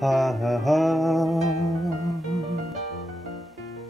하하하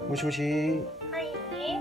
모시모시 はい。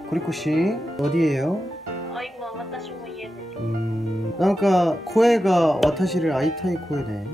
구리코씨 어디에요? あ、今私も家で。 음... 뭔가 코에가 와타시를 아이타이 코에네 ね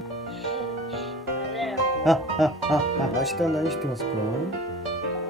え。 하하하하 아시다何してますか明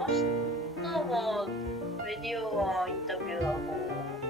日はメディオはインタビューはも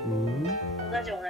음... う同じ同じ。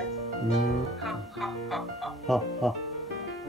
음... はははは。 하하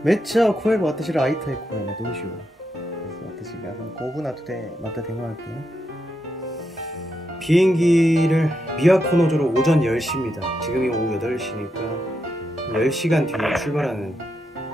매차 코에가 와타시를 아이타이 코에네 도시오 한 5분 後で 맞다 대화할게요. 비행기를 미야코노조로 오전 10시입니다. 지금이 오후 8시니까 10시간 뒤에 출발하는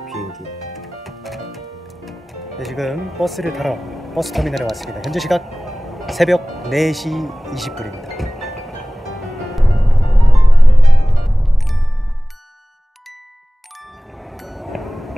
비행기. 네, 지금 버스를 타러 버스 터미널에 왔습니다. 현재 시각 새벽 4시 20분입니다.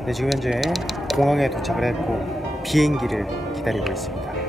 네, 지금 현재 공항에 도착을 했고 비행기를 기다리고 있습니다.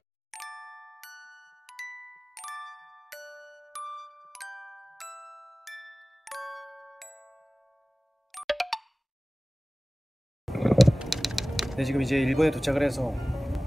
네, 지금 이제 일본에 도착을 해서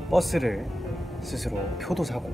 버스를 스스로 표도 사고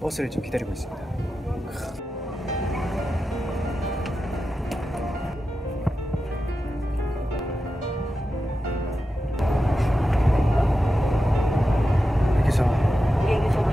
버스를 좀 기다리고 있습니다.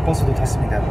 버스도 탔습니다.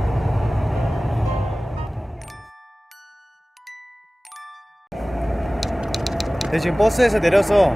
네, 지금 버스에서 내려서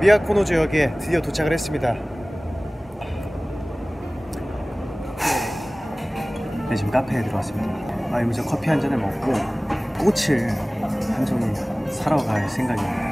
미야코노주역에 드디어 도착을 했습니다. 네, 지금 카페에 들어왔습니다. 아, 여기서 커피 한 잔을 먹고 꽃을 한 종이 사러 갈 생각입니다.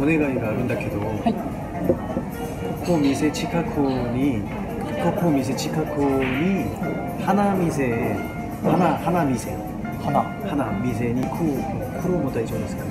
오네가이가 아름답게도 코코미세 치카콘이 코코미세 치카콘이 하나미세 하나 하나미세 하나 하나미세니 쿠 쿠로보다 이쪽이었어요.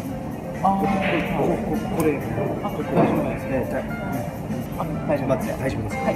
아, 고, 고, 고래. 아, 고래. 네, 다, 네, 아, 다시 맞죠? 다시 보세요. 하이.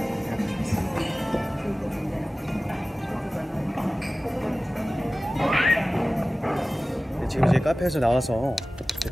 네, 지금 이제 카페에서 나와서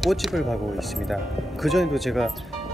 꽃집을 가고 있습니다. 그 전에도 제가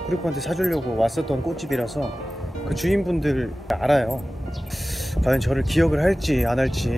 프리코한테 사주려고 왔었던 꽃집이라서 그 주인분들 알아요 과연 저를 기억을 할지 안 할지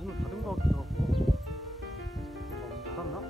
문을 닫은 것 같기도 하고 닫았나?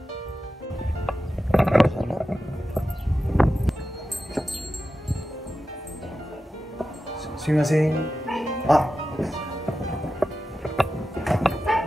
닫았나? 안녕하세요 아!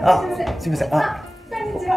아! 안녕하세요 아!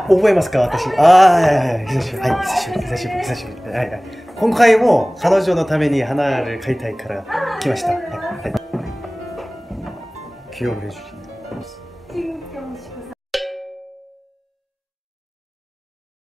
覚えますか私。ああ久しぶりはい。久しぶり。久しぶり。久しぶり。はいはい。今回も彼女のために花を買いたいから来ました。はい。はい。気を練習して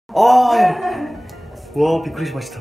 ああわあびっくりしました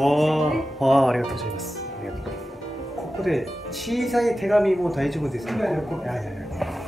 わああありがとうござい。ますありがとうござい。ますここで小さい。手紙も大丈夫ですか、はい。はい。はい、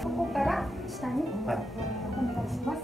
ここから下にお願い。します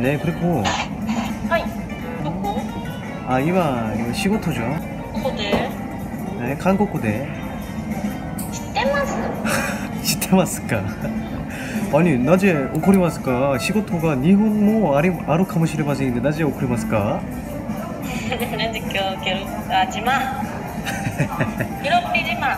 네 그리고 はい。どこ 아 이와 이거 시고토죠 ここで 네 한국어대 知ってます 시테마스까 아니 낮에 오코리마스까 시고토가 일본모 아리 아루 카모시레마세인데 낮에 오코리마스까 なんで今日ゲロあ自慢ゲロッピ自慢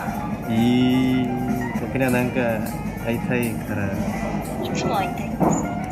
이 그냥 뭔가 아이타이 가라 いつも会いたい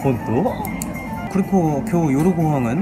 혼또 그리고 교 요르공항은 う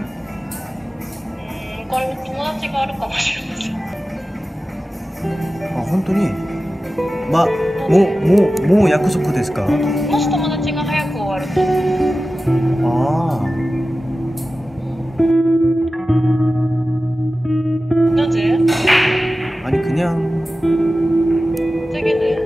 ーんこれ友達があるかもしれません 아 혼또니 마뭐뭐뭐 약속ですかもし友達が早く終わると 아 なぜ 아니 그냥 だけで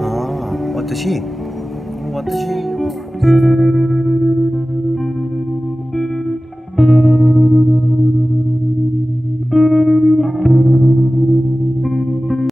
아 왔듯